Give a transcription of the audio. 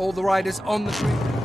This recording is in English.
All the riders on the tree.